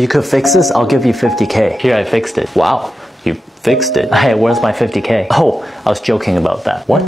You could fix this, I'll give you 50k. Here, I fixed it. Wow, you fixed it. Hey, where's my 50k? Oh, I was joking about that. What?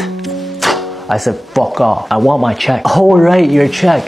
I said, fuck off. I want my check. Oh, right, your check.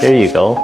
There you go.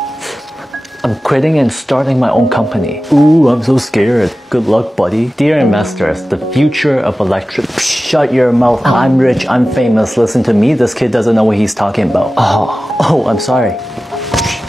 I'm quitting and starting my own company. Ooh, I'm so scared. Good luck, buddy. Dear investors, the future of electric. Shut your mouth. Oh. I'm rich, I'm famous. Listen to me. This kid doesn't know what he's talking about. Oh, oh, I'm sorry.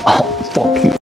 Oh.